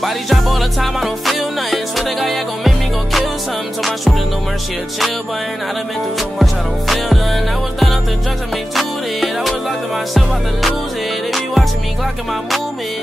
Body drop all the time, I don't feel nothing. Swear the guy, yeah, gon' make me go kill something. Told my shooter, no mercy, a chill button. I done been through so much, I don't feel nothing. I was done off the drugs, I made two it. I was locked in myself, about to lose it. They be watching me, glocking my movement.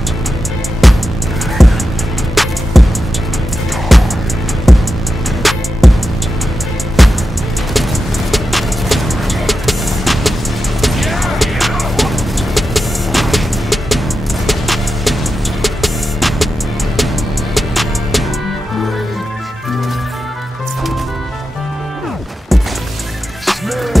Yeah.